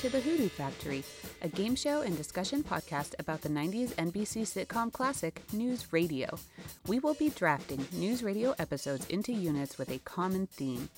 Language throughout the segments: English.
To the Hoodoo Factory, a game show and discussion podcast about the 90s NBC sitcom classic News Radio. We will be drafting News Radio episodes into units with a common theme.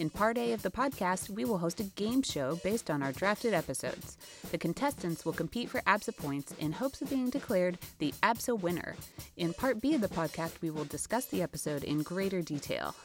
In part A of the podcast, we will host a game show based on our drafted episodes. The contestants will compete for ABSA points in hopes of being declared the ABSA winner. In part B of the podcast, we will discuss the episode in greater detail.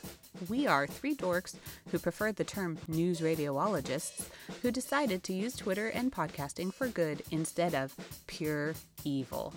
We are three dorks who prefer the term news radiologists who decided to use Twitter and podcasting for good instead of pure evil.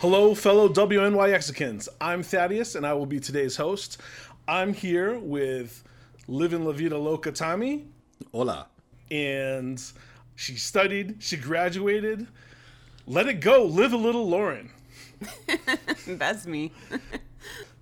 Hello, fellow WNYXicans. I'm Thaddeus, and I will be today's host. I'm here with Living La Vida Loca Tommy, Hola. And she studied, she graduated. Let it go, live a little, Lauren. That's me.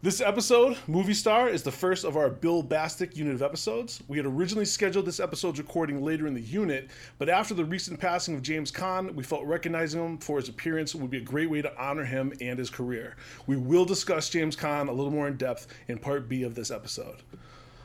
This episode, Movie Star, is the first of our BillBastic unit of episodes. We had originally scheduled this episode's recording later in the unit, but after the recent passing of James Caan, we felt recognizing him for his appearance would be a great way to honor him and his career. We will discuss James Caan a little more in depth in part B of this episode.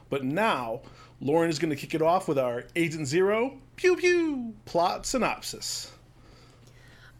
But now, Lauren is going to kick it off with our Agent Zero Pew Pew plot synopsis.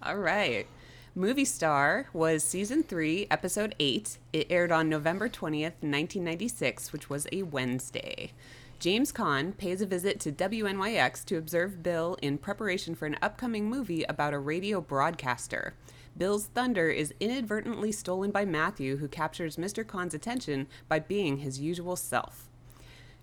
All right. Movie Star was season 3, episode 8. It aired on November 20th, 1996, which was a Wednesday. James Caan pays a visit to WNYX to observe Bill in preparation for an upcoming movie about a radio broadcaster. Bill's thunder is inadvertently stolen by Matthew, who captures Mr. Caan's attention by being his usual self.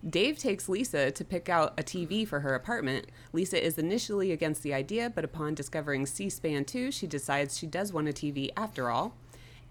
Dave takes Lisa to pick out a TV for her apartment. Lisa is initially against the idea, but upon discovering C SPAN 2, she decides she does want a TV after all.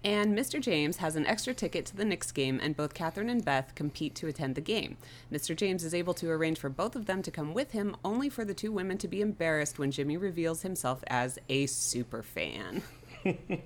And Mr. James has an extra ticket to the Knicks game, and both Catherine and Beth compete to attend the game. Mr. James is able to arrange for both of them to come with him, only for the two women to be embarrassed when Jimmy reveals himself as a super fan.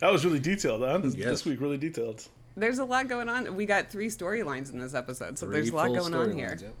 That was really detailed, huh? Yes. this week, really detailed. There's a lot going on. We got three storylines in this episode, so there's a lot going on storylines, here. yep.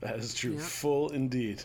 That is true. Yep. Full indeed.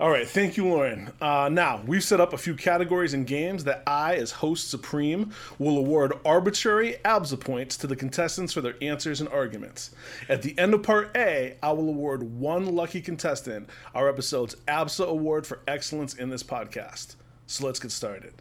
All right. Thank you, Lauren. Uh, now, we've set up a few categories and games that I, as host supreme, will award arbitrary ABSA points to the contestants for their answers and arguments. At the end of part A, I will award one lucky contestant our episode's ABSA award for excellence in this podcast. So let's get started.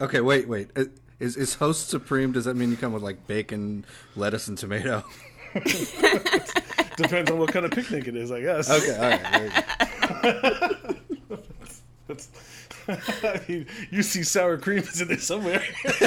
Okay, wait, wait. Is is host supreme? Does that mean you come with like bacon, lettuce, and tomato? Depends on what kind of picnic it is, I guess. Okay, all right. there you go. That's, I mean, you see sour cream is in there somewhere.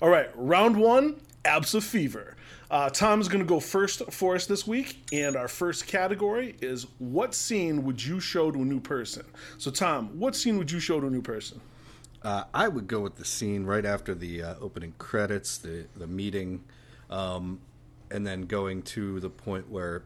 All right, round one, ABSA Fever. Uh, Tom's going to go first for us this week, and our first category is what scene would you show to a new person? So, Tom, what scene would you show to a new person? Uh, I would go with the scene right after the uh, opening credits, the the meeting, um, and then going to the point where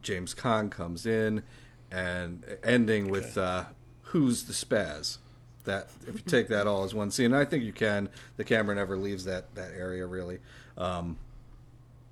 James Caan comes in, and ending with uh, "Who's the spaz?" That if you take that all as one scene, I think you can. The camera never leaves that that area really. Um,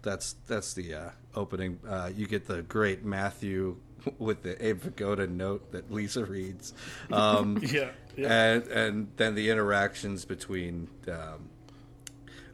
that's that's the uh, opening. Uh, you get the great Matthew with the Abe Vigoda note that Lisa reads. Um, Yeah, yeah. and and then the interactions between um,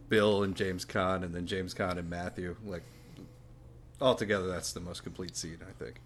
Bill and James Caan, and then James Caan and Matthew. Like altogether, that's the most complete scene, I think.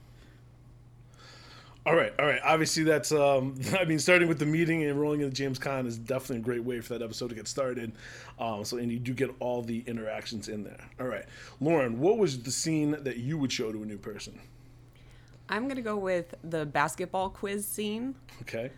All right, all right. Obviously, that's. Um, I mean, starting with the meeting and rolling into James Caan is definitely a great way for that episode to get started. Um, so, and you do get all the interactions in there. All right, Lauren, what was the scene that you would show to a new person? I'm going to go with the basketball quiz scene. Okay.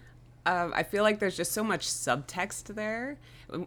Um, I feel like there's just so much subtext there,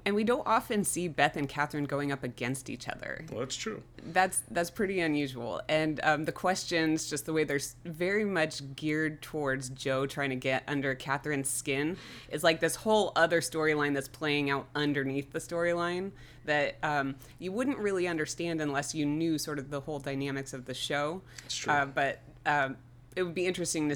and we don't often see Beth and Catherine going up against each other. Well, that's true. That's that's pretty unusual, and um, the questions, just the way they're very much geared towards Joe trying to get under Catherine's skin, is like this whole other storyline that's playing out underneath the storyline that um, you wouldn't really understand unless you knew sort of the whole dynamics of the show. That's true. Uh, but um, it would be interesting to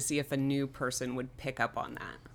see if a new person would pick up on that.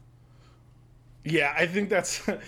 Yeah, I think that's it,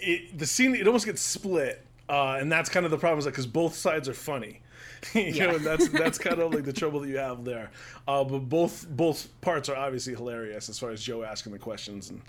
it. The scene it almost gets split, uh, and that's kind of the problem. Is like because both sides are funny. you Yeah. know, and that's that's kind of like the trouble that you have there. Uh, but both both parts are obviously hilarious as far as Joe asking the questions and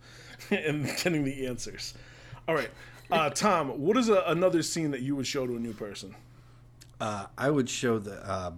and getting the answers. All right, uh, Tom, what is a, another scene that you would show to a new person? Uh, I would show the uh,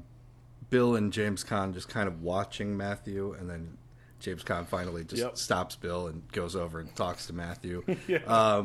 Bill and James Caan just kind of watching Matthew, and then James Caan finally just Yep. stops Bill and goes over and talks to Matthew. Yeah.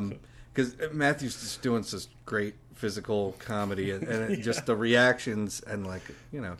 because Matthew's just doing such great physical comedy, and, and it, just the reactions, and like you know,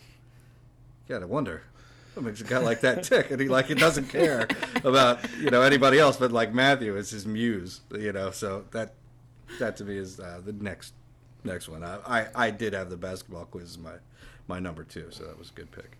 you gotta wonder what makes a guy like that tick, and he like he doesn't care about you know anybody else, but like Matthew is his muse, you know. So that that to me is uh, the next next one. I, I I did have the basketball quiz as my my number two, so that was a good pick.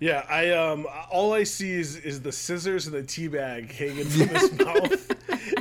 Yeah, I um all I see is is the scissors and the tea bag hanging from his mouth.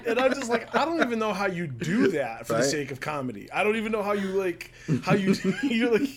And I'm just like, I don't even know how you do that for the sake of comedy. I don't even know how you like how you you like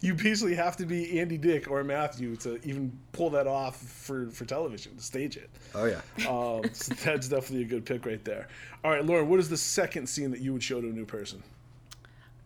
you basically have to be Andy Dick or Matthew to even pull that off for for television to stage it. Oh yeah, Um, so that's definitely a good pick right there. All right, Lauren, what is the second scene that you would show to a new person?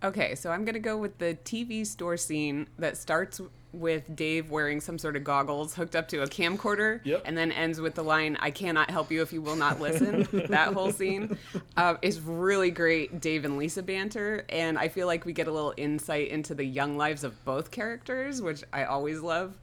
Okay, so I'm gonna go with the TV store scene that starts with Dave wearing some sort of goggles hooked up to a camcorder, Yep. and then ends with the line "I cannot help you if you will not listen." that whole scene uh, is really great, Dave and Lisa banter, and I feel like we get a little insight into the young lives of both characters, which I always love.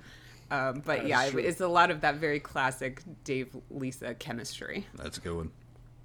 Um, but That is yeah, true. it's a lot of that very classic Dave Lisa chemistry. that's a good one.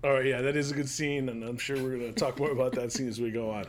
All right, yeah, that is a good scene, and I'm sure we're going to talk more about that scene as we go on.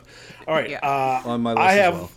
All right, Yeah. uh, On my list I as have well.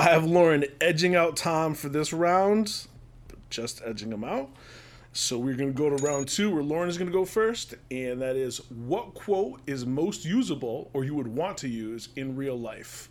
I have Lauren edging out Tom for this round, but just edging him out. So we're going to go to round two, where Lauren is going to go first, and that is what quote is most usable, or you would want to use in real life.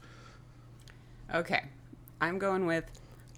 Okay. I'm going with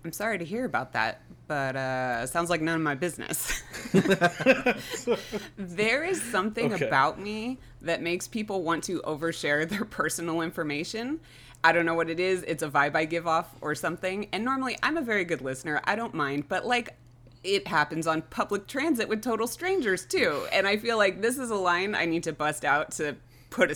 I'm sorry to hear about that, but uh sounds like none of my business. there is something Okay. about me that makes people want to overshare their personal information. I don't know what it is. It's a vibe I give off or something. And normally I'm a very good listener. I don't mind, but like it happens on public transit with total strangers too. And I feel like this is a line I need to bust out to put a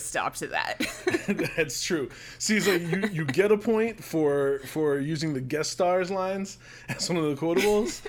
stop to that. That's true. See, so you, you get a point for for using the guest stars lines as one of the quotables,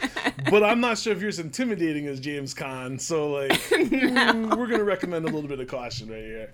but I'm not sure if you're as intimidating as James Caan. So like, mm, we're gonna recommend a little bit of caution right here.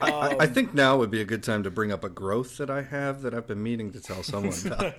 I, I think now would be a good time to bring up a growth that I have that I've been meaning to tell someone about.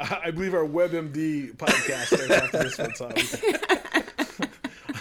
I I believe our WebMD podcast starts after this one, Tom.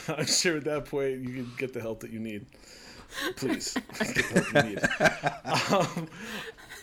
I'm sure at that point you can get the help that you need. Please get the help you need. Um,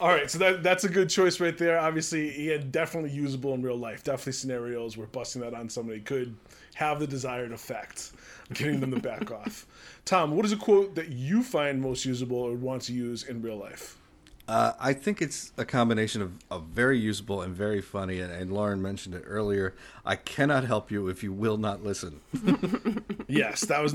all right, so that that's a good choice right there. Obviously, yeah, definitely usable in real life. Definitely scenarios where busting that on somebody could have the desired effect, getting them to back off. Tom, what is a quote that you find most usable or want to use in real life? Uh, I think it's a combination of, of very usable and very funny. And, and Lauren mentioned it earlier. I cannot help you if you will not listen. Yes, that was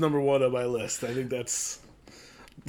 number one on my list. I think that's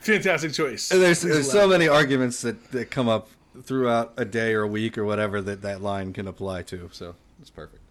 fantastic choice. And there's there's so many arguments that, that come up throughout a day or a week or whatever that that line can apply to. So it's perfect.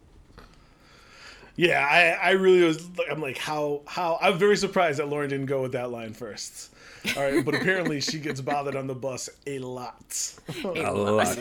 Yeah, I, I really was. I'm like, how how I'm very surprised that Lauren didn't go with that line first. All right, but apparently she gets bothered on the bus a lot, A lot. a lot,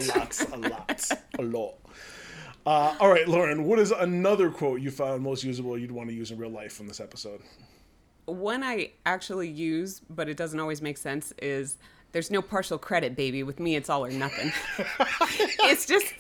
a lot, a lot. Uh, all right, Lauren, what is another quote you found most usable you'd want to use in real life from this episode? one I actually use, but it doesn't always make sense, is there's no partial credit, baby. With me, it's all or nothing. it's just,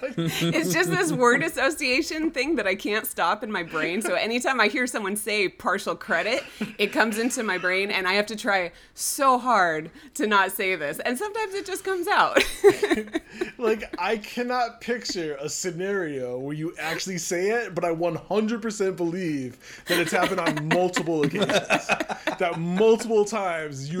it's just this word association thing that I can't stop in my brain. So anytime I hear someone say partial credit, it comes into my brain, and I have to try so hard to not say this. And sometimes it just comes out. Like, I cannot picture a scenario where you actually say it, but I 100% believe that it's happened on multiple occasions. that multiple times you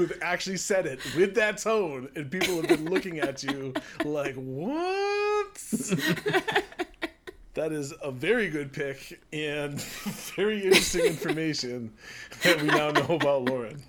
have actually said it with that tone, and people have been looking at you like, what? that is a very good pick and very interesting information that we now know about Lauren.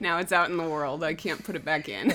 now it's out in the world. I can't put it back in.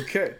okay.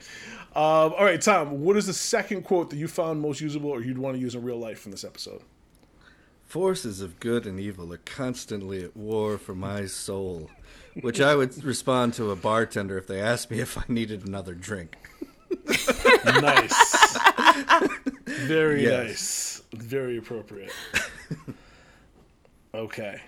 Um, all right, Tom. What is the second quote that you found most usable, or you'd want to use in real life from this episode? Forces of good and evil are constantly at war for my soul. Which I would respond to a bartender if they asked me if I needed another drink. Nice. Very Yes. nice. Very appropriate. Okay.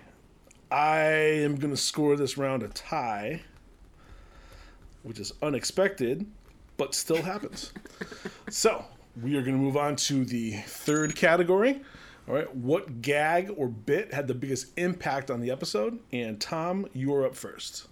I am going to score this round a tie, which is unexpected, but still happens. so, we are going to move on to the third category. All right. What gag or bit had the biggest impact on the episode? And Tom, you're up first.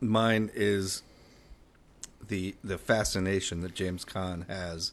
Mine is the the fascination that James Caan has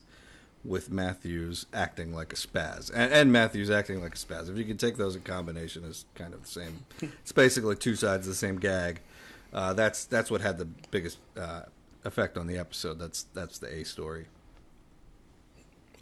with Matthews acting like a spaz, and, and Matthews acting like a spaz. If you can take those in combination, is kind of the same. it's basically two sides of the same gag. Uh, that's that's what had the biggest uh, effect on the episode. That's that's the A story.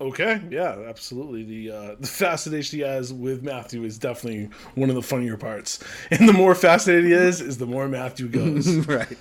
Okay, yeah, absolutely. The uh, the fascination he has with Matthew is definitely one of the funnier parts. And the more fascinated he is, is the more Matthew goes. right.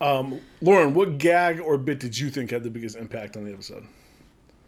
um, Lauren, what gag or bit did you think had the biggest impact on the episode?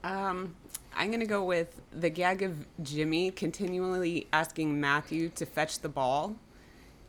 Um, I'm gonna go with the gag of Jimmy continually asking Matthew to fetch the ball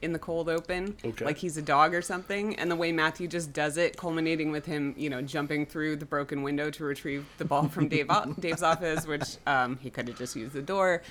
in the cold open, Okay. like he's a dog or something, and the way Matthew just does it, culminating with him, you know, jumping through the broken window to retrieve the ball from Dave Dave's office, which um, he could have just used the door.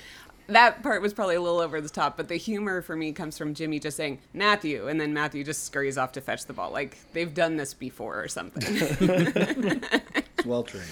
That part was probably a little over the top, but the humor for me comes from Jimmy just saying Matthew, and then Matthew just scurries off to fetch the ball, like they've done this before or something. It's well trained.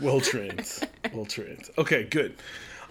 Well trained. well trained. Okay, good.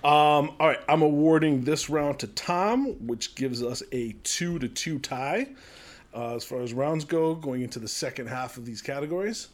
Um, all right, I'm awarding this round to Tom, which gives us a two to two tie uh, as far as rounds go, going into the second half of these categories.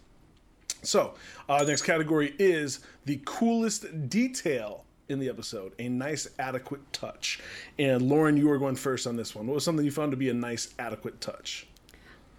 So, uh, next category is the coolest detail in the episode, a nice, adequate touch. And Lauren, you are going first on this one. What was something you found to be a nice, adequate touch?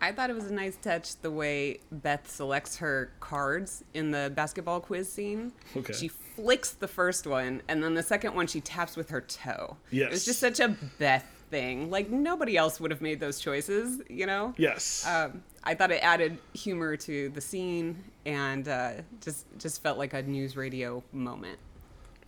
I thought it was a nice touch the way Beth selects her cards in the basketball quiz scene. Okay. She flicks the first one, and then the second one she taps with her toe. It Yes. was just such a Beth thing. Like, nobody else would have made those choices, you know? Yes. Um, I thought it added humor to the scene and uh, just just felt like a news radio moment.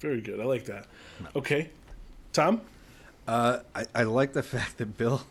Very good. I like that. Okay. Tom? Uh, I, I like the fact that Bill,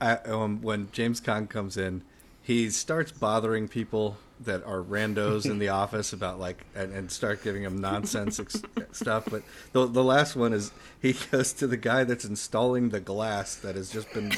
uh, um, when James Caan comes in, he starts bothering people that are randos in the office about like and, and start giving them nonsense ex- stuff. But the the last one is he goes to the guy that's installing the glass that has just been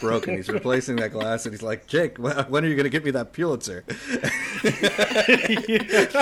broken. He's replacing that glass, and he's like, "Jake, when are you going to get me that Pulitzer?"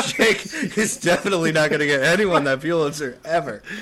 Jake is definitely not going to get anyone that Pulitzer ever.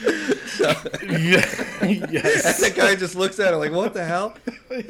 Yeah. yes. And The guy just looks at it like, "What the hell?"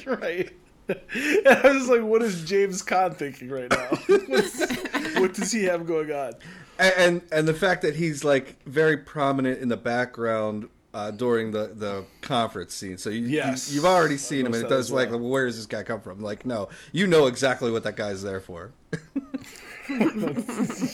Right. And I was like, what is James Caan thinking right now? What does he have going on? and and, and the fact that he's like very prominent in the background uh, during the, the conference scene. So you, Yes. you, have already seen him, and it does as like, well. where does this guy come from? Like, no, you know exactly what that guy's there for.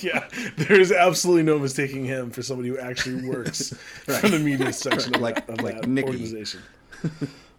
Yeah, there is absolutely no mistaking him for somebody who actually works for the media section of, Like- of like that Nikki. organization.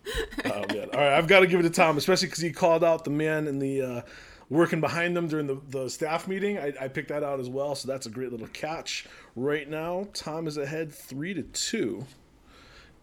oh man! All right, I've got to give it to Tom, especially because he called out the man in the uh, working behind them during the, the staff meeting. I, I picked that out as well, so that's a great little catch. Right now, Tom is ahead three to two,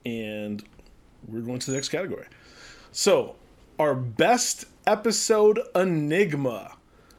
and we're going to the next category. So, our best episode enigma.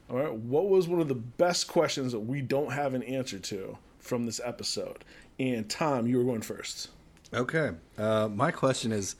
All right, what was one of the best questions that we don't have an answer to from this episode? And Tom, you were going first. Okay. Uh, my question is,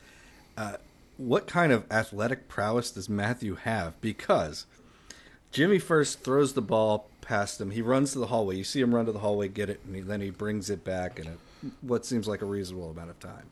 uh, what kind of athletic prowess does Matthew have? Because Jimmy first throws the ball past him. He runs to the hallway. You see him run to the hallway, get it, and he, then he brings it back in a, what seems like a reasonable amount of time.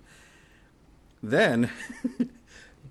Then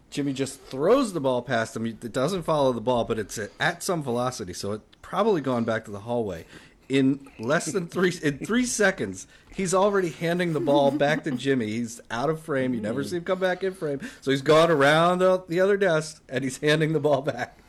Jimmy just throws the ball past him. It doesn't follow the ball, but it's at- at some velocity, so it's probably gone back to the hallway. In less than three in three seconds, he's already handing the ball back to Jimmy. He's out of frame. You never see him come back in frame, so he's gone around the, the other desk and he's handing the ball back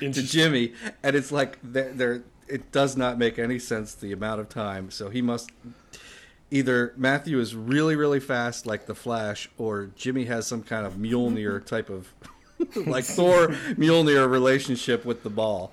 to Jimmy. And it's like there, there, it does not make any sense the amount of time. So he must either Matthew is really really fast like the Flash, or Jimmy has some kind of Mjolnir type of like Thor Mjolnir relationship with the ball.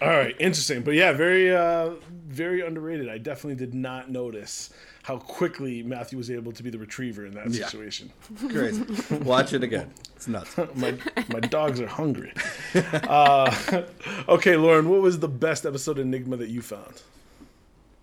All right, interesting, but yeah, very, uh, very underrated. I definitely did not notice how quickly Matthew was able to be the retriever in that Yeah. situation. Crazy. Watch it again. It's nuts. my my dogs are hungry. Uh, okay, Lauren, what was the best episode of Enigma that you found?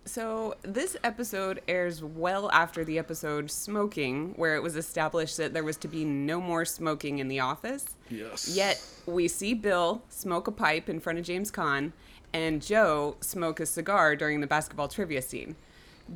So, this episode airs well after the episode Smoking, where it was established that there was to be no more smoking in the office. Yes. Yet, we see Bill smoke a pipe in front of James Caan and Joe smoke a cigar during the basketball trivia scene.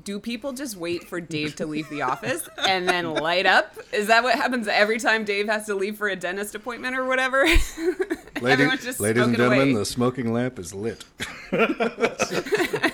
Do people just wait for Dave to leave the office and then light up? Is that what happens every time Dave has to leave for a dentist appointment or whatever? Ladies, just ladies and gentlemen, away. the smoking lamp is lit.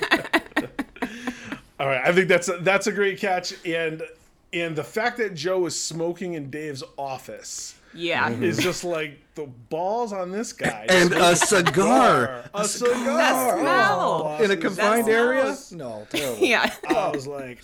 All right, I think that's a, that's a great catch, and and the fact that Joe is smoking in Dave's office yeah. is just like the balls on this guy. And a cigar a cigar. That smell. Oh, in a confined That area. smells- No, terrible. Yeah. I was like,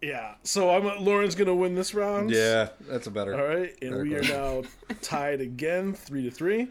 yeah. So I'm Lauren's gonna win this round. Yeah, that's a better. All right, and Better we are now tied again, three to three.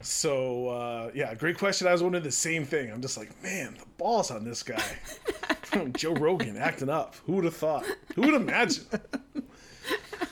So uh, yeah, great question. I was wondering the same thing. I'm just like, man, the balls on this guy. Joe Rogan acting up. Who would have thought? Who would imagine?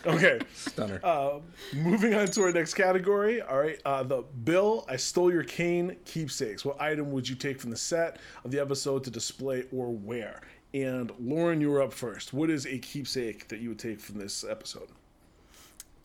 Okay, Stunner. uh, moving on to our next category. All right, uh, the Bill, I stole your cane keepsakes. What item would you take from the set of the episode to display or wear? And Lauren, you were up first. What is a keepsake that you would take from this episode?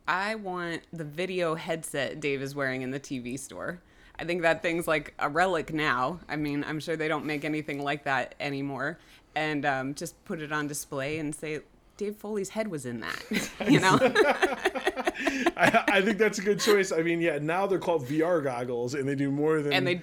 I want the video headset Dave is wearing in the TV store. I think that thing's like a relic now. I mean, I'm sure they don't make anything like that anymore. And um, just put it on display and say, Dave Foley's head was in that. you know? I, I think that's a good choice. I mean, yeah, now they're called VR goggles, and they do more than and they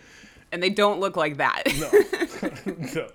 and they don't look like that. no, no,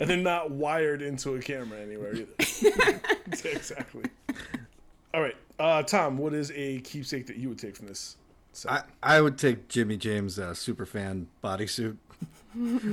and they're not wired into a camera anywhere either. exactly. All right, uh, Tom, what is a keepsake that you would take from this? Set? I, I would take Jimmy James' uh, superfan bodysuit,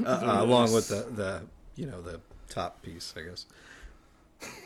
uh, uh, along with the, the you know the top piece, I guess,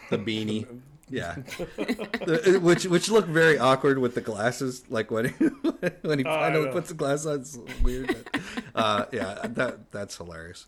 the beanie. Yeah, The- which which looked very awkward with the glasses, like when he, when he Oh, finally know. puts the glasses on. It's weird. But, uh, yeah, that that's hilarious.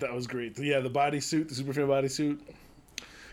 that was great. Yeah, the bodysuit, the Superfan bodysuit.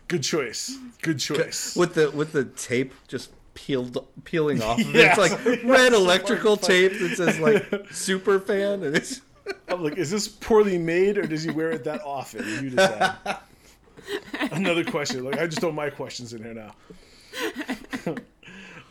Good choice. Good choice. With the with the tape just peeled peeling off of Yes. it. It's like red electrical tape that says like super fan and it's I'm like, is this poorly made, or does he wear it that often? You decide. Another question. Like, I just throw my questions in here now.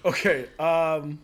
okay, um,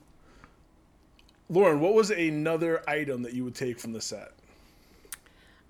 Lauren, what was another item that you would take from the set?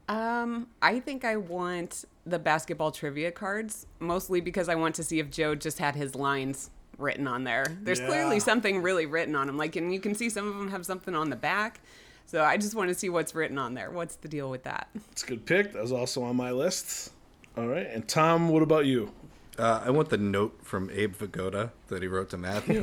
Um, I think I want the basketball trivia cards, mostly because I want to see if Joe just had his lines written on there. There's Yeah. clearly something really written on them. Like, and you can see some of them have something on the back. So I just want to see what's written on there. What's the deal with that? It's a good pick. That was also on my list. All right, and Tom, what about you? uh, I want the note from Abe Vigoda that he wrote to Matthew.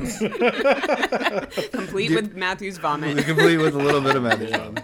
Complete with Matthew's vomit. complete with a little bit of Matthew.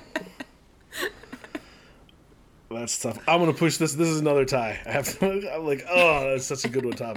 That's tough. I'm gonna push this. This is another tie. I have to. I'm like, oh, that's such a good one, Tom.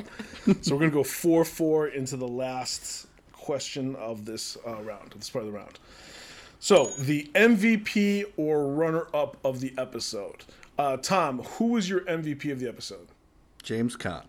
so we're gonna go four four into the last question of this uh, round. This part of the round. So the MVP or runner up of the episode. Uh, Tom, who was your MVP of the episode? James Caan.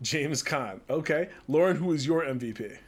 James Caan. Okay. Lauren, who is your MVP?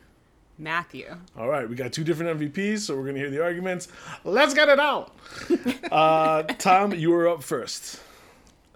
Matthew. All right, we got two different MVPs, so we're going to hear the arguments. Let's get it out. uh, Tom, you were up first.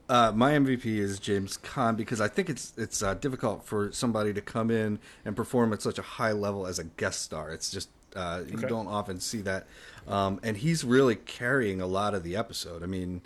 Uh, my MVP is James Caan because I think it's it's uh, difficult for somebody to come in and perform at such a high level as a guest star. It's just uh, you don't often see that, um, and he's really carrying a lot of the episode. I mean,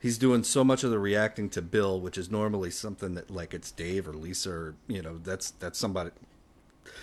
he's doing so much of the reacting to Bill, which is normally something that like it's Dave or Lisa or you know that's that's somebody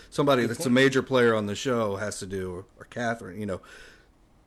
somebody that's a major player on the show has to do or, or Catherine. You know,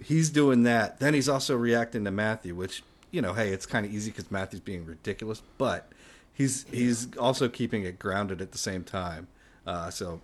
he's doing that. Then he's also reacting to Matthew, which you know, hey, it's kind of easy because Matthew's being ridiculous, but he's he's also keeping it grounded at the same time. Uh, so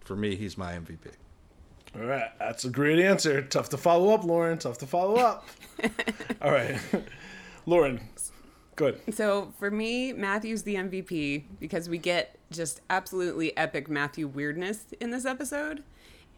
for me, he's my MVP. All right, that's a great answer. Tough to follow up, Lauren. Tough to follow up. All right, Lauren, good. So for me, Matthew's the MVP because we get just absolutely epic Matthew weirdness in this episode.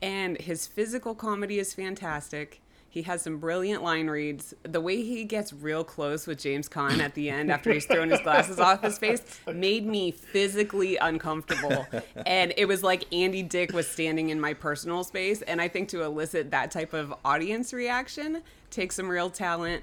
And his physical comedy is fantastic. He has some brilliant line reads. The way he gets real close with James Caan at the end after he's thrown his glasses off his face made me physically uncomfortable. And it was like Andy Dick was standing in my personal space. And I think to elicit that type of audience reaction takes some real talent.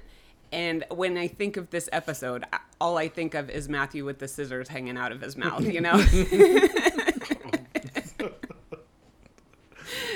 And when I think of this episode, all I think of is Matthew with the scissors hanging out of his mouth, you know?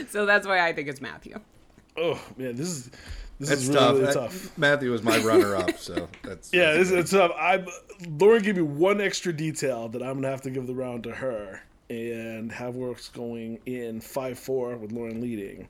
so that's why I think it's Matthew. Oh man, this is this That's is really, tough. really That- tough. Matthew was my runner-up, so that's Yeah, that's this is tough. I Lauren gave me one extra detail that I'm gonna have to give the round to her, and have works going in five four with Lauren leading.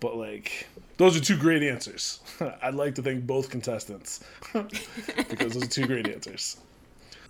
But like, those are two great answers. I'd like to thank both contestants because those are two great answers.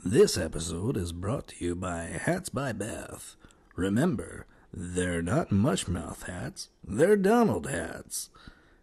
This episode is brought to you by Hats by Beth. Remember, they're not Mushmouth hats, they're Donald hats.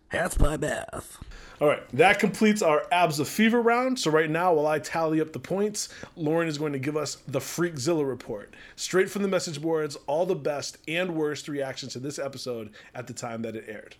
Hats by Beth. All right, that completes our ABSA Fever round. So right now, while I tally up the points, Lauren is going to give us the Freakzilla report, straight from the message boards, all the best and worst reactions to this episode at the time that it aired.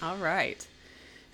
All right.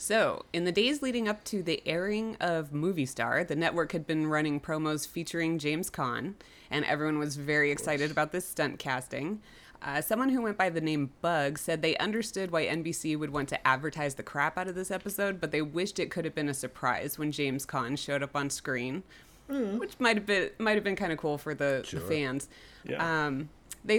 So, in the days leading up to the airing of Movie Star, the network had been running promos featuring James Caan, and everyone was very excited about this stunt casting. Uh, someone who went by the name Bug said they understood why NBC would want to advertise the crap out of this episode, but they wished it could have been a surprise when James Caan showed up on screen, which might have been might have been kind of cool for the, the fans. Yeah. Um, they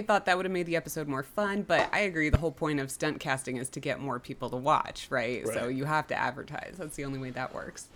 thought that would have made the episode more fun, but I agree. The whole point of stunt casting is to get more people to watch, right? right. So you have to advertise. That's the only way that works.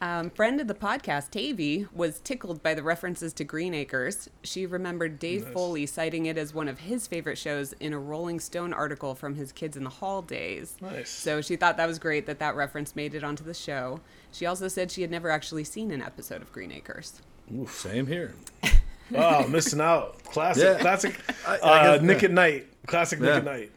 Um, friend of the podcast, Tavy, was tickled by the references to Green Acres. She remembered Dave Foley citing it as one of his favorite shows in a Rolling Stone article from his Kids in the Hall days. Nice. So she thought that was great that that reference made it onto the show. She also said she had never actually seen an episode of Green Acres. same here. Oh, missing out. Classic, Yeah. classic. I- I uh, guess- Nick yeah. at Nite. Classic Nick at Nite.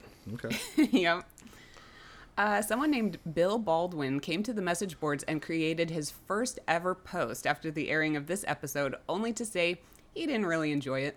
Okay. yep. Uh, someone named Bill Baldwin came to the message boards and created his first ever post after the airing of this episode, only to say he didn't really enjoy it.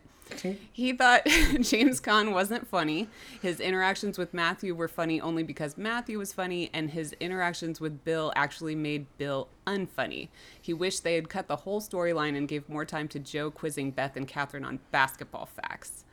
He thought James Caan wasn't funny. His interactions with Matthew were funny only because Matthew was funny, and his interactions with Bill actually made Bill unfunny. He wished they had cut the whole storyline and gave more time to Joe quizzing Beth and Catherine on basketball facts.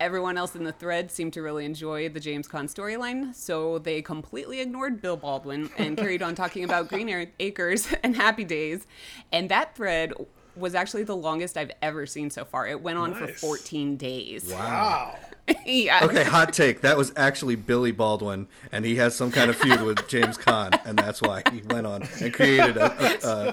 Everyone else in the thread seemed to really enjoy the James Caan storyline, so they completely ignored Bill Baldwin and carried on talking about Green Acres and Happy Days. And that thread was actually the longest I've ever seen so far. It went on for 14 days. Wow. yeah. Okay, hot take. That was actually Billy Baldwin, and he has some kind of feud with James Caan, and that's why he went on and created a, a, a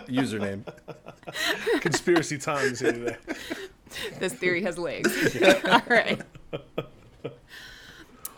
username. Conspiracy times here today. this theory has legs. All right.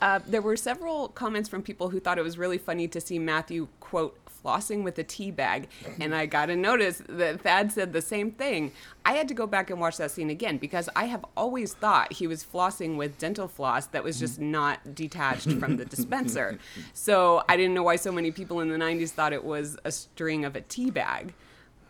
Uh, there were several comments from people who thought it was really funny to see Matthew, quote, flossing with a tea bag. And I got to notice that Thad said the same thing. I had to go back and watch that scene again because I have always thought he was flossing with dental floss that was just not detached from the dispenser. So I didn't know why so many people in the 90s thought it was a string of a tea bag.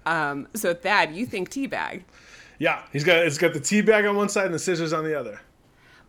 Um, so Thad, you think tea bag. Yeah, he's got it's got the tea bag on one side and the scissors on the other.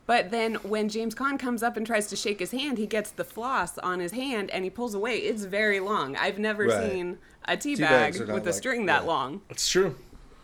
But then when James Caan comes up and tries to shake his hand, he gets the floss on his hand and he pulls away. It's very long. I've never Right. seen a tea, Tea bag bags are not with a like- string that yeah. long. That's true.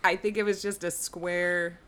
I think it was just a square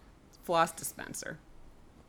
floss dispenser.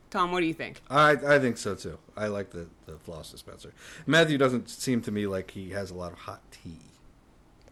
Tom, what do you think? I I think so too. I like the, the floss dispenser. Matthew doesn't seem to me like he has a lot of hot tea.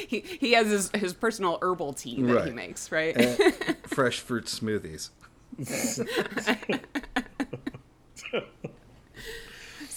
He, he has his, his personal herbal tea that he makes, right? Fresh fruit smoothies.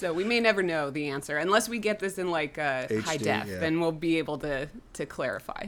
So we may never know the answer unless we get this in like uh, high def. yeah. Then we'll be able to to clarify.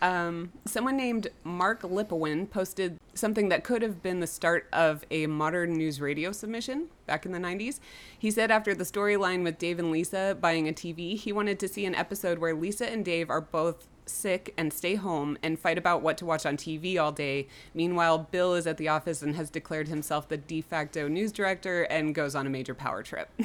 Um, someone named Mark Lipowin posted something that could have been the start of a modern news radio submission back in the 90s. He said after the storyline with Dave and Lisa buying a TV, he wanted to see an episode where Lisa and Dave are both sick and stay home and fight about what to watch on TV all day. Meanwhile, Bill is at the office and has declared himself the de facto news director and goes on a major power trip.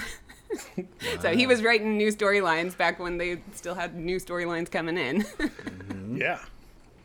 So he was writing new storylines back when they still had new storylines coming in. Mm-hmm. Yeah.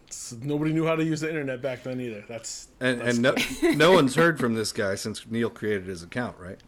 S- Nobody knew how to use the internet back then either. That's And and no, no one's heard from this guy since Neil created his account, right?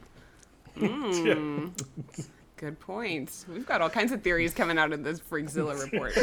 Hmm. yeah. Good point. We've got all kinds of theories coming out of this Freakzilla report.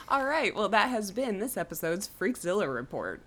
all right. Well, that has been this episode's Freakzilla report.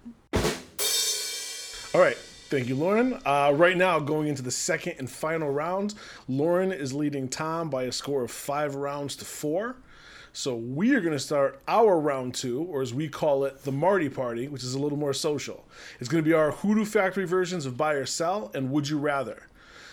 All right. Thank you, Lauren. Uh, right now, going into the second and final round, Lauren is leading Tom by a score of five rounds to four. So we are going to start our round two, or as we call it, the Marty Party, which is a little more social. It's going to be our Hoodoo Factory versions of Buy or Sell and Would You Rather.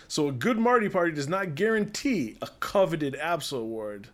So a good Marty Party does not guarantee a coveted ABSA award,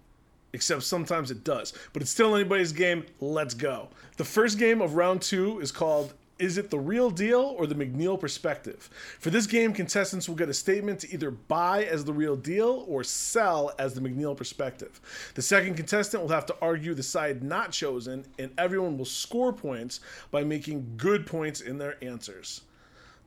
except sometimes it does. But it's still anybody's game. Let's go. The first game of round two is called Is It the Real Deal or the McNeal Perspective? For this game, contestants will get a statement to either buy as the real deal or sell as the McNeal Perspective. The second contestant will have to argue the side not chosen, and everyone will score points by making good points in their answers.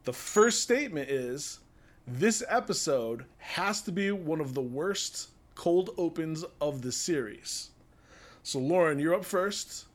The first statement is this episode has to be one of the worst cold opens of the series. So, Lauren, you're up first.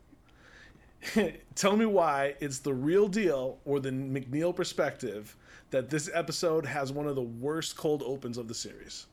Tell me why it's the real deal or the McNeal perspective that this episode has one of the worst cold opens of the series.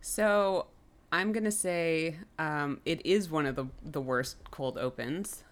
So I'm gonna say um, it is one of the the worst cold opens.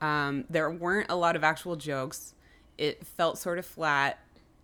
Um, there weren't a lot of actual jokes. It felt sort of flat.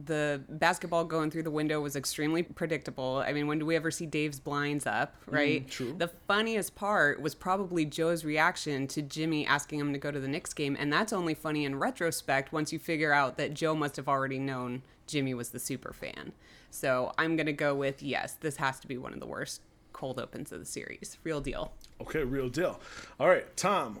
The basketball going through the window was extremely predictable. I mean, when do we ever see Dave's blinds up, mm, right? true. The funniest part was probably Joe's reaction to Jimmy asking him to go to the Knicks game, and that's only funny in retrospect once you figure out that Joe must have already known Jimmy was the super fan. So I'm gonna go with yes, this has to be one of the worst cold opens of the series. Real deal. Okay, real deal. All right, Tom,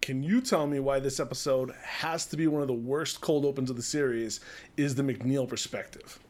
can you tell me why this episode has to be one of the worst cold opens of the series? Is the McNeal perspective?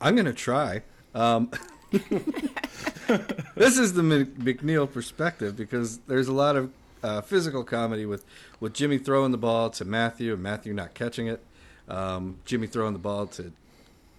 I'm gonna try. Um, this is the McNeal perspective because there's a lot of uh, physical comedy with with Jimmy throwing the ball to Matthew and Matthew not catching it. Um, Jimmy throwing the ball to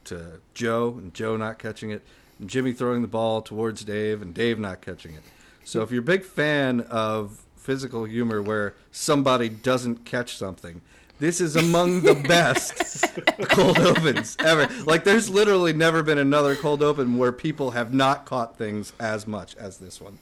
to Joe and Joe not catching it. And Jimmy throwing the ball towards Dave and Dave not catching it. So if you're a big fan of physical humor where somebody doesn't catch something, this is among the best cold opens ever. Like there's literally never been another cold open where people have not caught things as much as this one.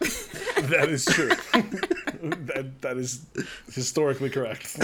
That is true. that, that is historically correct.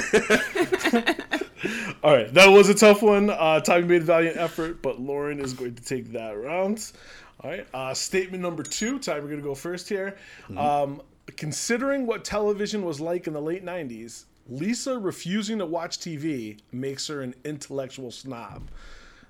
All right, that was a tough one. Uh, Tommy made a valiant effort, but Lauren is going to take that round. All right, uh, statement number two. Ty, we're going to go first here. Um, considering what television was like in the late 90s, Lisa refusing to watch TV makes her an intellectual snob.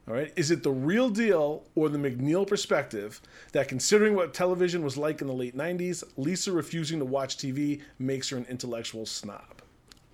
All right. Is it the real deal or the McNeal perspective that considering what television was like in the late 90s, Lisa refusing to watch TV makes her an intellectual snob?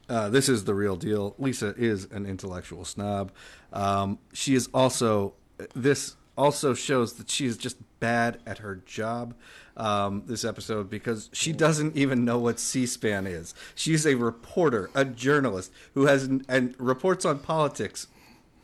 Uh, this is the real deal. Lisa is an intellectual snob. Um, she is also this also shows that she is just bad at her job. Um, this episode because she doesn't even know what C-SPAN is. She's a reporter, a journalist who has and reports on politics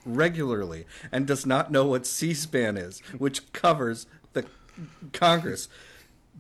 regularly and does not know what C-SPAN is, which covers the Congress.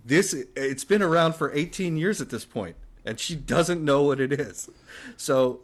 This it's been around for 18 years at this point and she doesn't know what it is. So,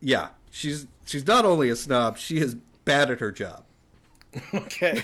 yeah, she's she's not only a snob, she is bad at her job. Okay.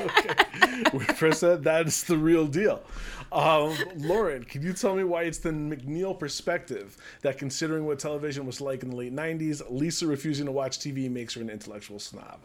okay. We said that is the real deal. Um, Lauren, can you tell me why it's the McNeal perspective that considering what television was like in the late 90s, Lisa refusing to watch TV makes her an intellectual snob?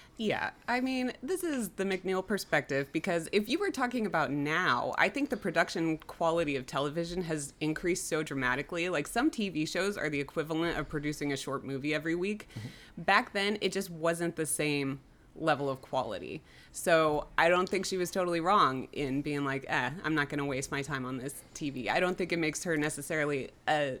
Yeah, I mean, this is the McNeal perspective because if you were talking about now, I think the production quality of television has increased so dramatically. Like some TV shows are the equivalent of producing a short movie every week. Back then, it just wasn't the same level of quality. So I don't think she was totally wrong in being like, eh, I'm not going to waste my time on this TV. I don't think it makes her necessarily an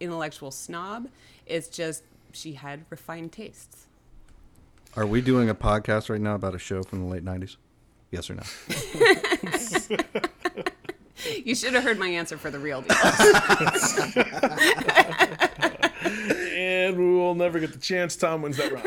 intellectual snob. It's just she had refined tastes. Are we doing a podcast right now about a show from the late 90s? Yes or no? You should have heard my answer for the real deal. And we will never get the chance. Tom wins that round.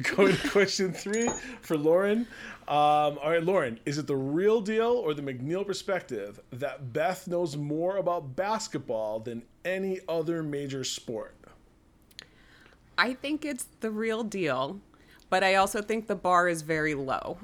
So, Going to question three for Lauren. Um, all right, Lauren, is it the real deal or the McNeal perspective that Beth knows more about basketball than any other major sport? I think it's the real deal, but I also think the bar is very low.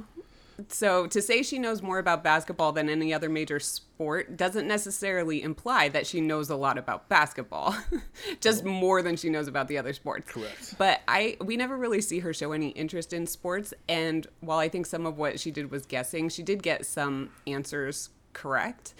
So to say she knows more about basketball than any other major sport doesn't necessarily imply that she knows a lot about basketball. Just more than she knows about the other sports. Correct. But I we never really see her show any interest in sports and while I think some of what she did was guessing, she did get some answers correct.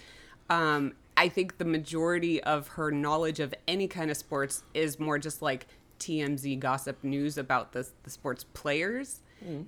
Um, I think the majority of her knowledge of any kind of sports is more just like TMZ gossip news about the, the sports players.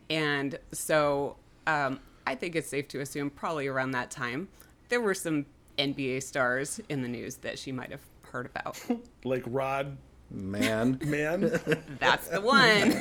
And so um, I think it's safe to assume probably around that time there were some NBA stars in the news that she might have heard about. Like Rod Man. Man? That's the one.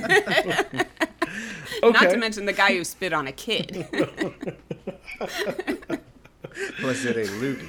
Okay. Not to mention the guy who spit on a kid. Was it a loogie?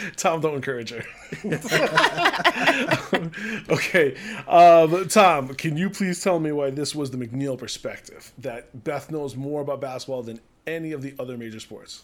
Tom, don't encourage her. okay. Um, Tom, can you please tell me why this was the McNeal perspective? That Beth knows more about basketball than any of the other major sports?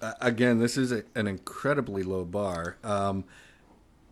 Uh, again, this is a, an incredibly low bar. Um,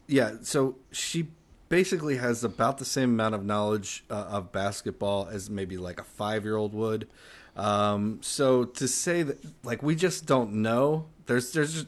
yeah, so she basically has about the same amount of knowledge uh, of basketball as maybe like a five year old would. Um, so to say that, like, we just don't know. There's, there's just,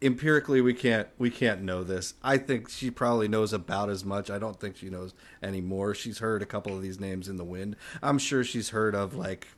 empirically we can't we can't know this. I think she probably knows about as much. I don't think she knows any more. She's heard a couple of these names in the wind. I'm sure she's heard of like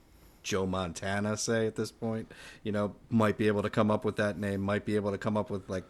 Joe Montana say at this point. You know, might be able to come up with that name, might be able to come up with like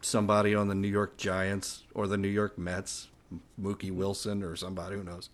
somebody on the New York Giants or the New York Mets, Mookie Wilson or somebody who knows.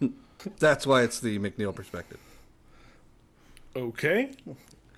That's why it's the McNeal perspective. Okay.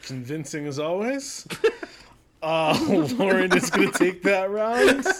Convincing as always. Uh, Lauren is going to take that round.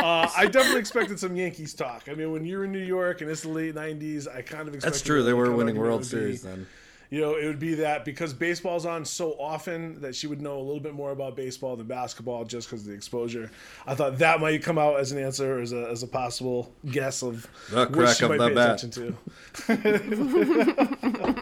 Uh, I definitely expected some Yankees talk. I mean, when you're in New York and it's the late '90s, I kind of expected That's true. They were winning World Series be, then. You know, it would be that because baseball's on so often that she would know a little bit more about baseball than basketball just because of the exposure. I thought that might come out as an answer, as a, as a possible guess of The what crack she of might the pay bat. attention to.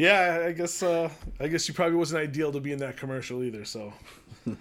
yeah, I guess uh, I guess she probably wasn't ideal to be in that commercial either. So we're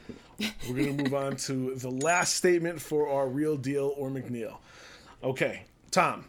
gonna move on to the last statement for our real deal or McNeal. Okay, Tom,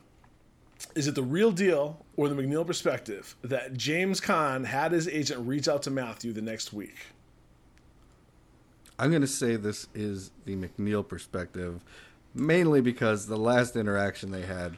is it the real deal or the McNeal perspective that James Caan had his agent reach out to Matthew the next week? I'm going to say this is the McNeal perspective, mainly because the last interaction they had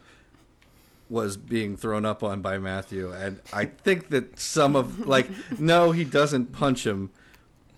was being thrown up on by Matthew, and I think that some of like no, he doesn't punch him,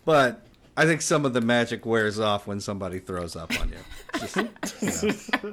but I think some of the magic wears off when somebody throws up on you. Just, you know.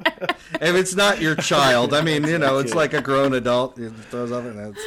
if it's not your child, I mean, you know, it's like a grown adult throws up, and that's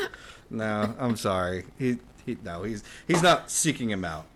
no. I'm sorry, he he no, he's he's not seeking him out.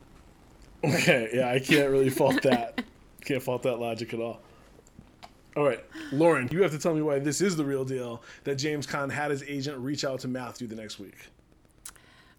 Okay, yeah, I can't really fault that. Can't fault that logic at all. All right, Lauren, you have to tell me why this is the real deal that James Caan had his agent reach out to Matthew the next week.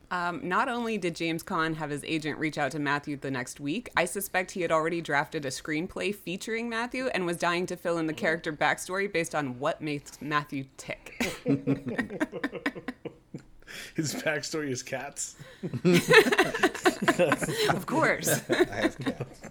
Um, not only did James Caan have his agent reach out to Matthew the next week, I suspect he had already drafted a screenplay featuring Matthew and was dying to fill in the character backstory based on what makes Matthew tick. His backstory is cats. of course. I have cats.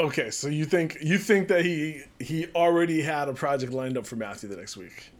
Okay, so you think you think that he he already had a project lined up for Matthew the next week?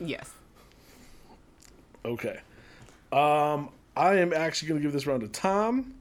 yes. Okay. Um, I am actually going to give this round to Tom.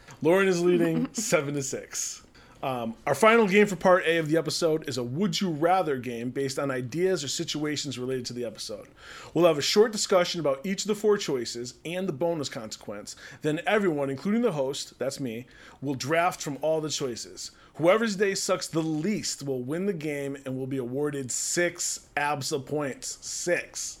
Lauren is leading seven to six. Um, our final game for part A of the episode is a Would You Rather game based on ideas or situations related to the episode. We'll have a short discussion about each of the four choices and the bonus consequence. Then everyone, including the host, that's me, will draft from all the choices. Whoever's day sucks the least will win the game and will be awarded six ABSA points. Six.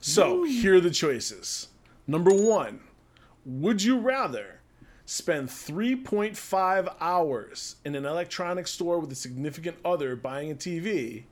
So here are the choices. Number one, would you rather spend 3.5 hours in an electronics store with a significant other buying a TV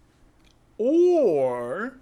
or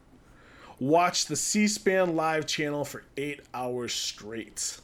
watch the C SPAN live channel for eight hours straight?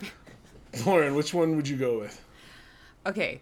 Lauren, which one would you go with? Okay.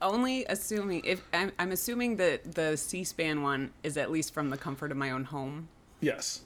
Only assuming if I'm, I'm assuming that the C-SPAN one is at least from the comfort of my own home. Yes.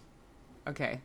Okay,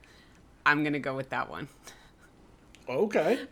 I'm gonna go with that one. Okay.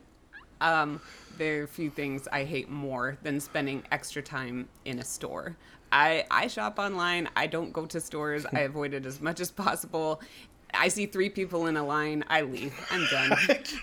Um, there are a few things I hate more than spending extra time in a store. I I shop online. I don't go to stores. I avoid it as much as possible. I see three people in a line. I leave. I'm done.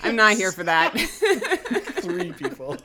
I'm not here for that. Three people.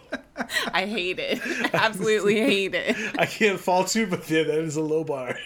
I hate it. Absolutely hate it. I can't fault you, but yeah, that is a low bar.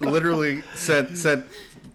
Literally sent sent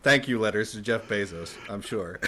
thank you letters to Jeff Bezos. I'm sure.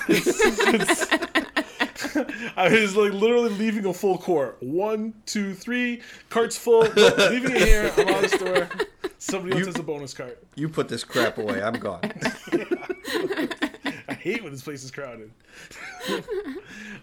I was like literally leaving a full court. One, two, three, carts full. Nope, leaving it here. I'm out of the store. Somebody else You- has a bonus cart. you put this crap away. I'm gone. I hate when this place is crowded.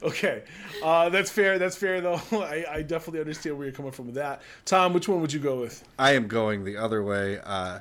okay, uh, that's fair. That's fair though. I, I definitely understand where you're coming from with that. Tom, which one would you go with? I am going the other way. Uh,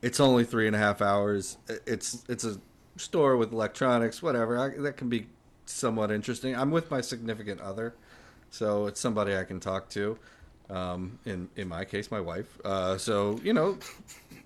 it's only three and a half hours. It's it's a store with electronics, whatever. I, that can be somewhat interesting. I'm with my significant other, so it's somebody I can talk to. Um, in in my case, my wife. Uh, so you know,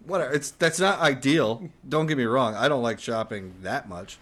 whatever. It's that's not ideal. Don't get me wrong. I don't like shopping that much,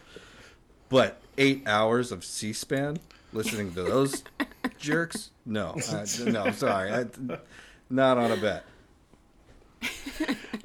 but eight hours of C-SPAN listening to those jerks. No, uh, no. Sorry, I, not on a bet.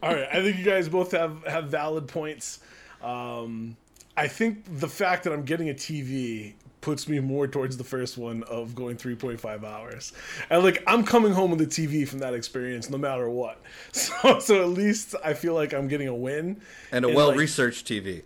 All right, I think you guys both have have valid points. Um, I think the fact that I'm getting a TV puts me more towards the first one of going 3.5 hours. And like I'm coming home with a TV from that experience no matter what. So so at least I feel like I'm getting a win and a well like, researched TV.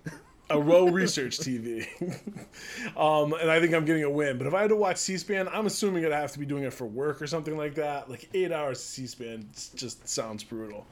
a well researched TV. um, and I think I'm getting a win. But if I had to watch C-SPAN, I'm assuming I'd have to be doing it for work or something like that. Like eight hours of C-SPAN just sounds brutal.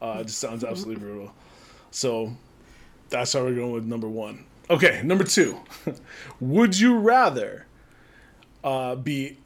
Uh, it just sounds absolutely brutal. So that's how we're going with number one. Okay, number two. Would you rather uh, be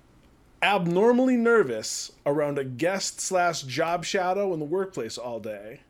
abnormally nervous around a guest slash job shadow in the workplace all day,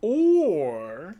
or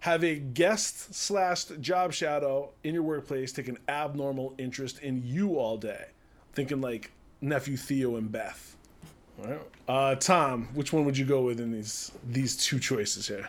have a guest slash job shadow in your workplace take an abnormal interest in you all day? Thinking like nephew Theo and Beth. All right. Uh, Tom, which one would you go with in these these two choices here?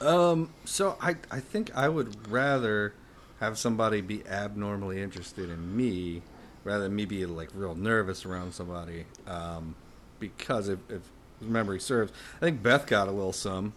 Um, so I I think I would rather have somebody be abnormally interested in me rather than me be like real nervous around somebody. Um, because if, if memory serves, I think Beth got a little some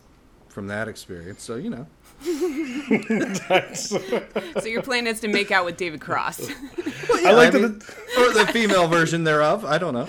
from that experience. So you know, So your plan is to make out with David Cross. I like I that. mean, or the female version thereof. I don't know.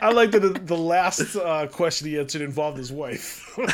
I like that the, the last uh, question he answered involved his wife.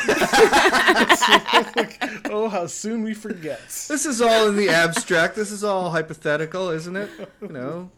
Like, oh, how soon we forget. This is all in the abstract. This is all hypothetical, isn't it? You know.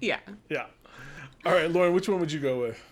yeah. Yeah. All right, Lauren, which one would you go with?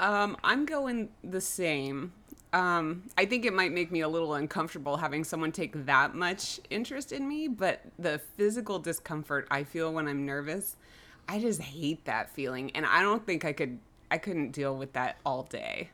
Um, I'm going the same. Um, I think it might make me a little uncomfortable having someone take that much interest in me, but the physical discomfort I feel when I'm nervous, I just hate that feeling, and I don't think I could. I couldn't deal with that all day.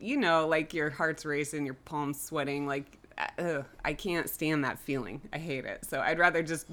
You know, like your heart's racing, your palms sweating. Like, ugh, I can't stand that feeling. I hate it. So I'd rather just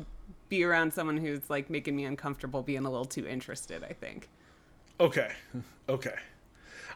be around someone who's like making me uncomfortable, being a little too interested. I think. Okay. Okay.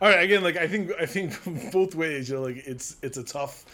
All right. Again, like I think I think both ways, you know like it's it's a tough,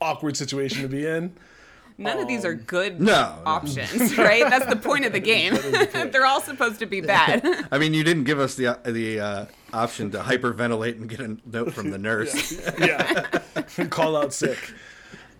awkward situation to be in. None of these are good No, no. options, right? That's the point of the game. They're all supposed to be bad. I mean, you didn't give us the the uh, option to hyperventilate and get a note from the nurse. Yeah. Call out sick.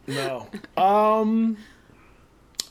No. Um.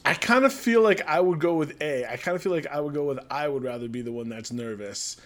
I kind of feel like I would go with A. I kind of feel like I would go with I would rather be the one that's nervous.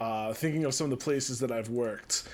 Uh, thinking of some of the places that I've worked,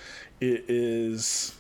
it is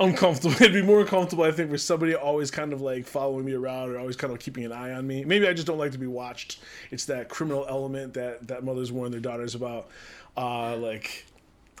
uncomfortable. It'd be more uncomfortable, I think, for somebody always kind of like following me around or always kind of keeping an eye on me. Maybe I just don't like to be watched. It's that criminal element that that mothers warn their daughters about. Uh, like,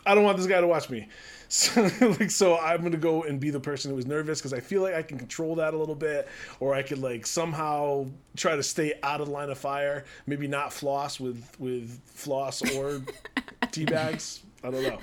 I don't want this guy to watch me. So, like, so I'm gonna go and be the person who is nervous because I feel like I can control that a little bit, or I could like somehow try to stay out of the line of fire. Maybe not floss with with floss or tea bags. I don't know.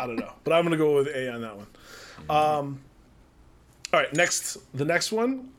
I don't know. But I'm gonna go with A on that one. Um, all right, next the next one.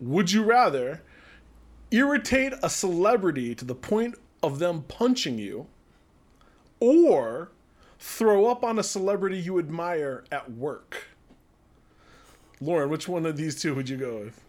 Would you rather irritate a celebrity to the point of them punching you, or throw up on a celebrity you admire at work. Lauren, which one of these two would you go with?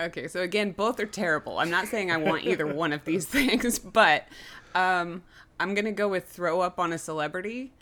Okay, so again, both are terrible. I'm not saying I want either one of these things, but um, I'm gonna go with throw up on a celebrity,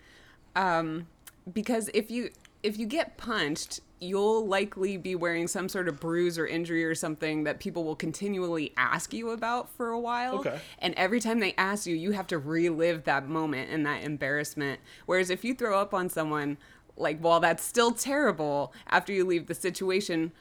um, because if you if you get punched, you'll likely be wearing some sort of bruise or injury or something that people will continually ask you about for a while. Okay. And every time they ask you, you have to relive that moment and that embarrassment. Whereas if you throw up on someone, like while that's still terrible, after you leave the situation,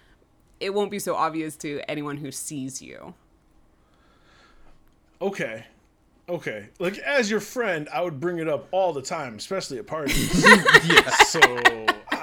it won't be so obvious to anyone who sees you. Okay. Okay. Like as your friend, I would bring it up all the time, especially at parties. yeah. So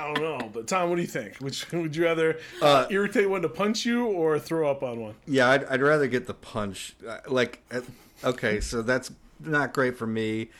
I don't know, but Tom, what do you think? Which would you rather uh, irritate one to punch you or throw up on one? Yeah, I'd, I'd rather get the punch. Uh, like, uh, okay, so that's not great for me,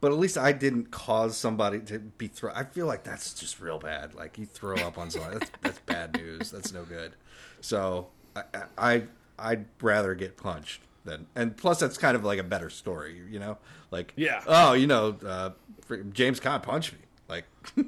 but at least I didn't cause somebody to be throw. I feel like that's just real bad. Like you throw up on someone, that's that's bad news. That's no good. So I, I I'd rather get punched than, and plus that's kind of like a better story, you know? Like, yeah, oh, you know, uh, James Caan punched me. Like,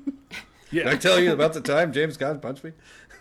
yeah, Did I tell you about the time James Caan punched me.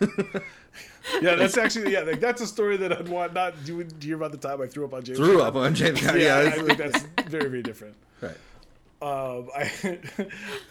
yeah, that's actually yeah, like, that's a story that I'd want not do, do hear about the time I threw up on James. Threw up on James yeah, yeah I think that's very very different. Right. Um, I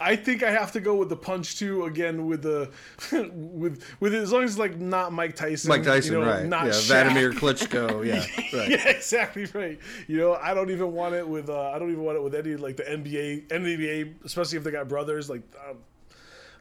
I think I have to go with the punch too again with the with with it, as long as it's like not Mike Tyson. Mike Tyson, you know, right? Not yeah, Shaq. Vladimir Klitschko. Yeah, right. yeah, exactly right. You know, I don't even want it with uh, I don't even want it with any like the NBA NBA, especially if they got brothers like um,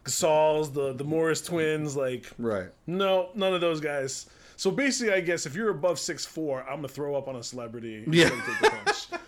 Gasol's, the the Morris twins. Like, right? No, none of those guys. So basically, I guess if you're above six four, I'm gonna throw up on a celebrity. Yeah.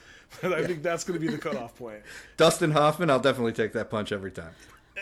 I yeah. think that's going to be the cutoff point. Dustin Hoffman, I'll definitely take that punch every time.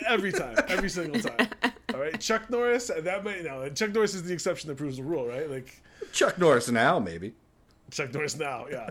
Every time, every single time. All right, Chuck Norris. That might you know, Chuck Norris is the exception that proves the rule, right? Like Chuck Norris now, maybe. Chuck Norris now, yeah.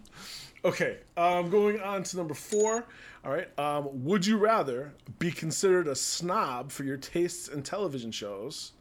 okay, um, going on to number four. All right, um, would you rather be considered a snob for your tastes in television shows,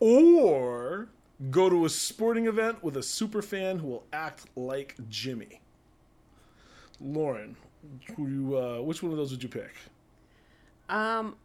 or go to a sporting event with a super fan who will act like Jimmy? Lauren, who you, uh, which one of those would you pick? Um,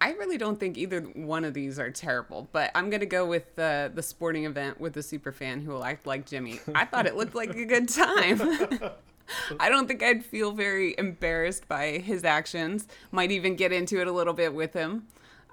I really don't think either one of these are terrible, but I'm gonna go with the the sporting event with the super fan who will act like Jimmy. I thought it looked like a good time. I don't think I'd feel very embarrassed by his actions. Might even get into it a little bit with him.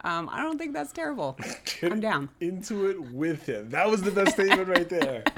Um, I don't think that's terrible. Get I'm down. Into it with him. That was the best statement right there.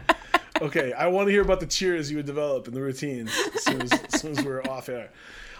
Okay, I want to hear about the cheers you would develop and the routines as soon as, as, soon as we're off air.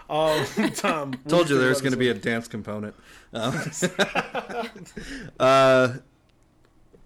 Um, Tom, told you, you there's going to be a dance component. Um, uh,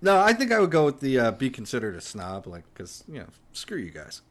no, I think I would go with the uh, be considered a snob, like because you know, screw you guys.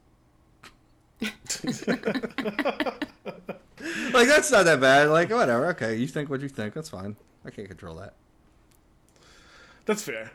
Like that's not that bad. Like whatever. Okay, you think what you think. That's fine. I can't control that. That's fair.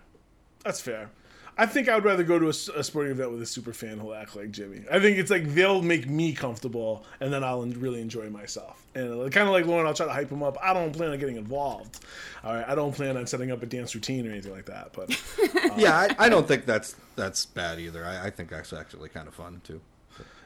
That's fair. I think I would rather go to a, a, sporting event with a super fan who'll act like Jimmy. I think it's like they'll make me comfortable, and then I'll really enjoy myself. And uh, kind of like Lauren, I'll try to hype him up. I don't plan on getting involved. All right, I don't plan on setting up a dance routine or anything like that. But uh, yeah, I, I, don't think that's that's bad either. I, I think that's actually kind of fun too.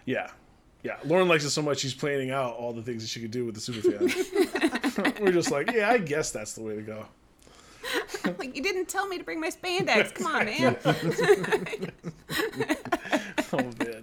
But. Yeah, yeah. Lauren likes it so much she's planning out all the things that she could do with the super fan. We're just like, yeah, I guess that's the way to go. like you didn't tell me to bring my spandex. Come on, man. oh man.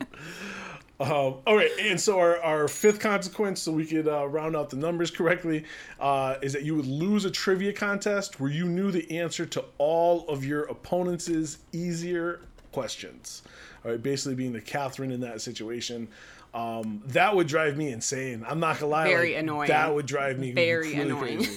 Um, all right, and so our, our fifth consequence, so we could uh, round out the numbers correctly, uh, is that you would lose a trivia contest where you knew the answer to all of your opponent's easier questions. All right, basically being the Catherine in that situation. Um, that would drive me insane. I'm not gonna lie. Very like, annoying. That would drive me very annoying.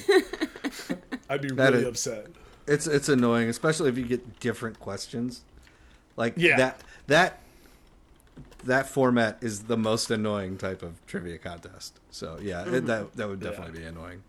I'd be really is, upset. It's it's annoying, especially if you get different questions. Like yeah. that that that format is the most annoying type of trivia contest. So yeah, mm-hmm. it, that that would definitely yeah. be annoying.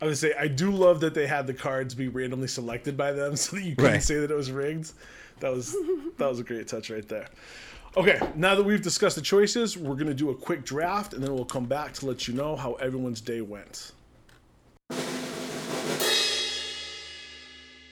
I would say I do love that they had the cards be randomly selected by them, so that you couldn't right. say that it was rigged. That was that was a great touch right there. Okay, now that we've discussed the choices, we're gonna do a quick draft, and then we'll come back to let you know how everyone's day went.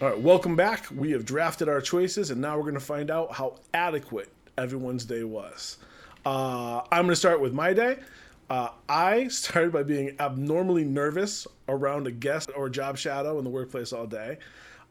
All right, welcome back. We have drafted our choices, and now we're going to find out how adequate everyone's day was. Uh, I'm going to start with my day. Uh, I started by being abnormally nervous around a guest or job shadow in the workplace all day.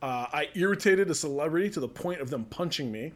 Uh, I irritated a celebrity to the point of them punching me.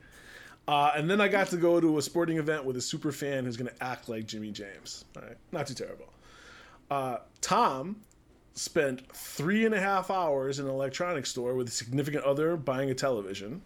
Uh, and then I got to go to a sporting event with a super fan who's going to act like Jimmy James. All right, not too terrible. Uh, Tom spent three and a half hours in an electronics store with a significant other buying a television.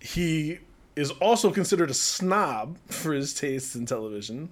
He is also considered a snob for his tastes in television.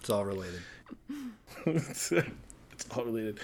It's all related. it's all related.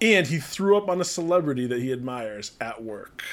And he threw up on a celebrity that he admires at work.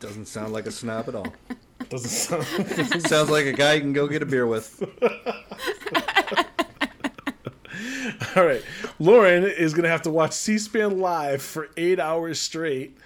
Doesn't sound like a snob at all. Doesn't sound. Sounds like a guy you can go get a beer with. All right. Lauren is going to have to watch C SPAN live for eight hours straight.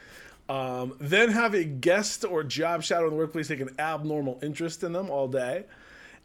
Um, then have a guest or job shadow in the workplace take an abnormal interest in them all day.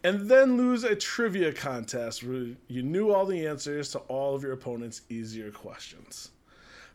And then lose a trivia contest where you knew all the answers to all of your opponent's easier questions.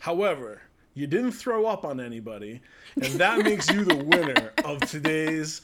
However, you didn't throw up on anybody, and that makes you the winner of today's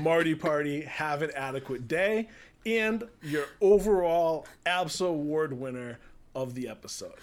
Marty Party Have an Adequate Day and your overall ABSA Award winner of the episode.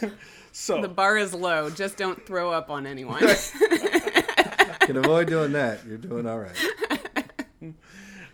so The bar is low. Just don't throw up on anyone. Can avoid doing that. You're doing all right.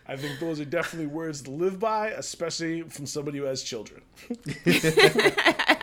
I think those are definitely words to live by, especially from somebody who has children.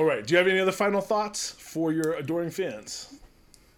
All right. Do you have any other final thoughts for your adoring fans?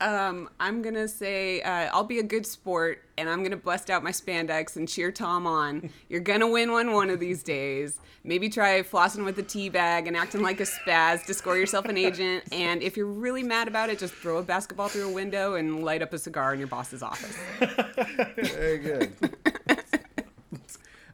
Um, I'm gonna say uh, I'll be a good sport, and I'm gonna bust out my spandex and cheer Tom on. You're gonna win one one of these days. Maybe try flossing with a tea bag and acting like a spaz to score yourself an agent. And if you're really mad about it, just throw a basketball through a window and light up a cigar in your boss's office. Very good.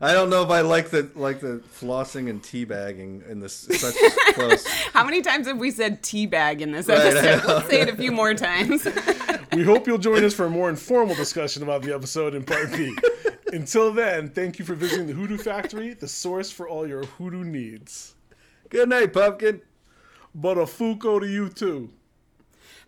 I don't know if I like the like the flossing and teabagging in this such close. How many times have we said tea bag in this I episode? know. Let's say it a few more times. We hope you'll join us for a more informal discussion about the episode in part B. Until then, thank you for visiting the Hoodoo Factory, the source for all your hoodoo needs. Good night, pumpkin. But a fuko to you too.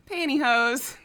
Pantyhose.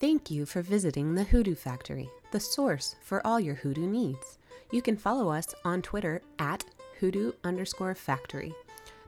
Thank you for visiting the Hoodoo Factory, the source for all your hoodoo needs. You can follow us on Twitter at hoodoo underscore factory.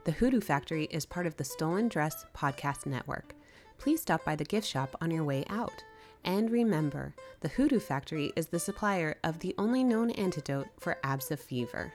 The Hoodoo Factory is part of the Stolen Dress Podcast Network. Please stop by the gift shop on your way out. And remember, the Hoodoo Factory is the supplier of the only known antidote for ABSA fever.